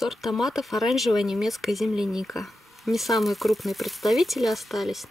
Сорт томатов оранжевая немецкая земляника. Не самые крупные представители остались,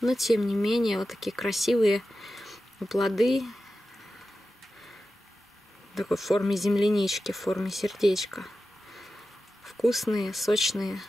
но тем не менее вот такие красивые плоды такой в форме землянички, в форме сердечка. Вкусные, сочные.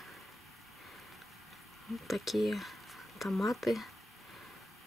Вот такие томаты.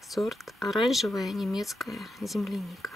Сорт оранжевая немецкая земляника.